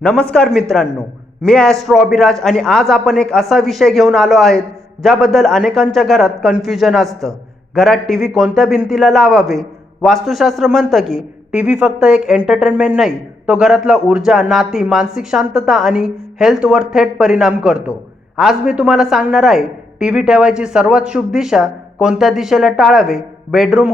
नमस्कार मित्रांनो मी ॲस्ट्रो अभिराज आणि आज आपण एक असा विषय घेऊन आलो आहेत ज्याबद्दल अनेकांच्या घरात कन्फ्युजन असतं. घरात टी व्ही कोणत्या भिंतीला लावावे? वास्तुशास्त्र म्हणतं की टी व्ही फक्त एक एंटरटेनमेंट नाही तो घरातला ऊर्जा नाती मानसिक शांतता आणि हेल्थवर थेट परिणाम करतो. आज मी तुम्हाला सांगणार आहे टी व्ही ठेवायची सर्वात शुभ दिशा कोणत्या दिशेला टाळावे? बेडरूम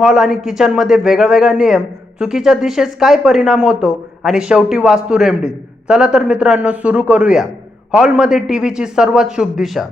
हॉल आणि किचनमध्ये वेगळा नियम चुकीच्या दिशेस काय परिणाम होतो? आणि शेवटी वास्तू रेमडीज चला तर मित्रांनो सुरू करूया. हॉलमध्ये टी व्हीची सर्वात शुभ दिशा.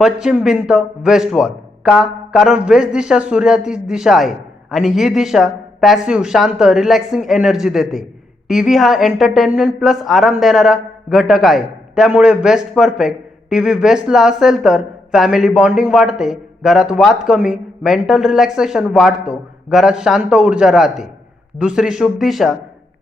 पश्चिम भिंत वेस्ट वॉल. का? कारण वेस्ट दिशा सूर्याची दिशा आहे आणि ही दिशा पॅसिव्ह शांत रिलॅक्सिंग एनर्जी देते. टी व्ही हा एंटरटेनमेंट प्लस आराम देणारा घटक आहे. त्यामुळे वेस्ट परफेक्ट. टी व्ही वेस्टला असेल तर फॅमिली बॉन्डिंग वाढते घरात वाद कमी मेंटल रिलॅक्सेशन वाढतो घरात शांत ऊर्जा राहते. दुसरी शुभ दिशा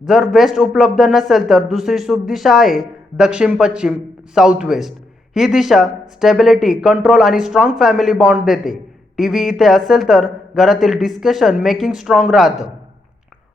जर वेस्ट उपलब्ध नसेल तर दुसरी शुभ दिशा आहे दक्षिण पश्चिम साऊथ वेस्ट ही दिशा स्टेबिलिटी कंट्रोल आणि स्ट्रॉंग फॅमिली बॉन्ड देते. टी व्ही इथे असेल तर घरातील डिस्कशन मेकिंग स्ट्रॉंग राहतं.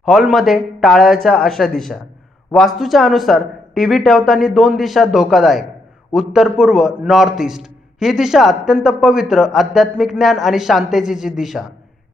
हॉलमध्ये टाळ्याच्या अशा दिशा. वास्तूच्या अनुसार टी व्ही ठेवताना दोन दिशा धोकादायक. उत्तर पूर्व नॉर्थ ईस्ट ही दिशा अत्यंत पवित्र आध्यात्मिक ज्ञान आणि शांततेची दिशा.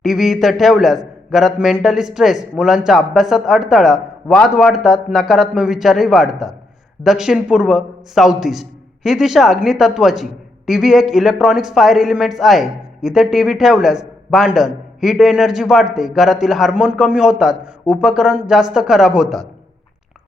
टी व्ही इथं ठेवल्यास घरात मेंटली स्ट्रेस मुलांच्या अभ्यासात अडथळा वाद वाढतात नकारात्मक विचारही वाढतात. दक्षिण पूर्व साऊथ ईस्ट ही दिशा अग्नितत्वाची. टी व्ही एक इलेक्ट्रॉनिक्स फायर एलिमेंट्स आहे. इथे टी व्ही ठेवल्यास भांडण हीट एनर्जी वाढते घरातील हार्मोन कमी होतात उपकरण जास्त खराब होतात.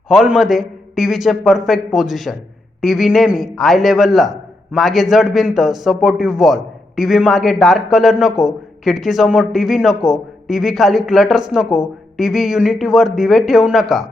हॉलमध्ये टी व्हीचे परफेक्ट पोझिशन टी व्ही नेहमी आय लेवलला मागे जड भिंत सपोर्टिव्ह वॉल टी व्ही मागे डार्क कलर नको खिडकीसमोर टी व्ही नको टी व्ही खाली क्लटर्स नको टी व्ही युनिटीवर दिवे ठेवू नका.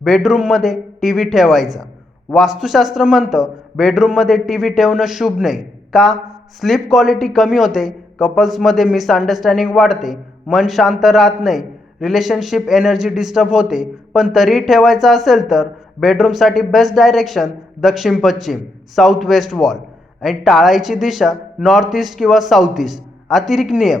बेडरूममध्ये टी व्ही ठेवायचा. वास्तुशास्त्र म्हणतं बेडरूममध्ये टी व्ही ठेवणं शुभ नाही. का? स्लीप क्वालिटी कमी होते कपल्समध्ये मिसअंडरस्टँडिंग वाढते मन शांत राहत नाही रिलेशनशिप एनर्जी डिस्टर्ब होते. पण तरीही ठेवायचं असेल तर बेडरूमसाठी बेस्ट डायरेक्शन दक्षिण पश्चिम साऊथ वेस्ट वॉल. आणि टाळायची दिशा नॉर्थ ईस्ट किंवा साऊथ ईस्ट. अतिरिक्त नियम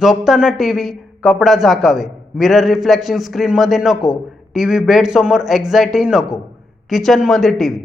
झोपताना टी व्ही कपडा झाकावे. मिरर रिफ्लेक्शन स्क्रीनमध्ये नको टी व्ही बेडसमोर एक्झॅक्टही नको किचनमध्ये टी व्ही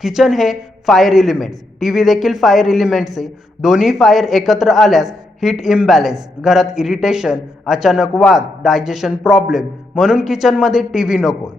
किचन हे फायर इलिमेंट्स टी व्ही देखील फायर इलिमेंट्स आहे. दोन्ही फायर एकत्र आल्यास हीट इम्बॅलेन्स घरात इरिटेशन अचानक वाद डायजेशन प्रॉब्लेम म्हणून किचनमध्ये टी व्ही नको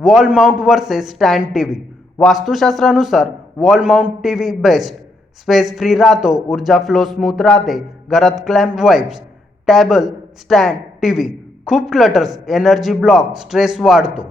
wall mount versus stand T V वास्तुशास्त्रानुसार wall mount T V best space free राहतो ऊर्जा फ्लो स्मूथ राहते घरात clamp vibes table stand T V खूप क्लटर्स एनर्जी ब्लॉक स्ट्रेस वाढतो.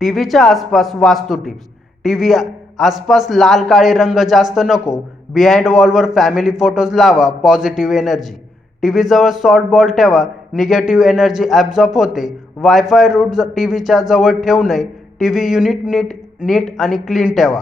टी व्हीच्या आसपास वास्तू टिप्स टी व्ही आसपास लाल काळे रंग जास्त नको. बिहाइंड वॉलवर फॅमिली फोटोज लावा पॉझिटिव्ह एनर्जी टी व्हीजवळ सॉफ्ट बॉल ठेवा निगेटिव्ह एनर्जी ॲब्झॉर्ब होते. वायफाय रूट टी व्हीच्या जवळ ठेवू नये. टी व्ही युनिट नीट नीट आणि क्लीन ठेवा.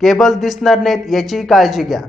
केबल दिसणार नाहीत याचीही काळजी घ्या.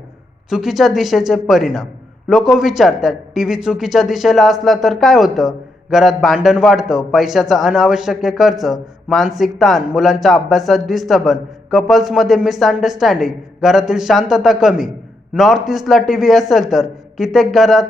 चुकीच्या दिशेचे परिणाम. लोक विचारतात टी व्ही चुकीच्या दिशेला असला तर काय होतं? घरात भांडण वाढतं पैशाचा अनावश्यक खर्च मानसिक ताण मुलांच्या अभ्यासात डिस्टर्बन कपल्समध्ये मिसअंडरस्टँडिंग घरातील शांतता कमी. नॉर्थ ईस्टला टी व्ही असेल तर कित्येक घरात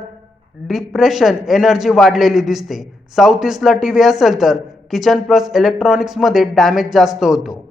डिप्रेशन एनर्जी वाढलेली दिसते. साऊथ ईस्टला टी व्ही असेल तर किचन प्लस इलेक्ट्रॉनिक्समध्ये डॅमेज जास्त होतो.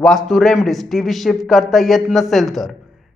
वास्तू रेमडीज टी व्ही शिफ्ट करता येत नसेल तर.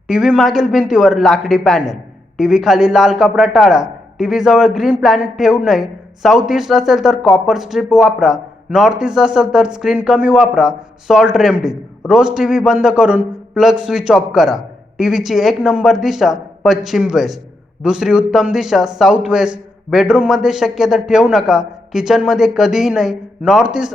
टी व्ही मागील भिंतीवर लाकडी पॅनल टी व्ही खाली लाल कपडा टाळा टी व्हीजवळ ग्रीन प्लॅनेट ठेवू नये. साऊथ ईस्ट असेल तर कॉपर स्ट्रीप वापरा. नॉर्थ ईस्ट असेल तर स्क्रीन कमी वापरा. सॉल्ट रेमडीज रोज टी व्ही बंद करून प्लग स्विच ऑफ करा. टी व्हीची एक नंबर दिशा पश्चिम वेस्ट. दुसरी उत्तम दिशा साऊथ वेस्ट. बेडरूममध्ये शक्यता ठेवू नका. किचनमध्ये कधीही नाही. नॉर्थ ईस्ट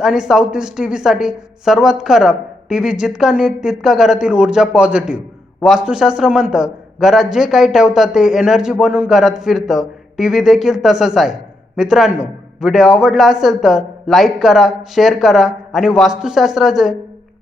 आणि साऊथ ईस्ट टी व्हीसाठी सर्वात खराब. टी व्ही जितका नीट तितका घरातील ऊर्जा पॉझिटिव्ह. वास्तुशास्त्र म्हणतं घरात जे काही ठेवतात ते एनर्जी बनवून घरात फिरतं. टी व्ही देखील तसंच आहे. मित्रांनो व्हिडिओ आवडला असेल तर लाईक करा शेअर करा आणि वास्तुशास्त्राचे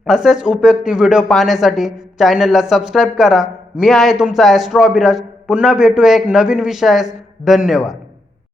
असेच उपयुक्त व्हिडिओ पाहण्यासाठी चॅनलला सबस्क्राईब करा. मी आहे तुमचा ॲस्ट्रॉ अभिराज. पुन्हा भेटूया एक नवीन विषयास. धन्यवाद.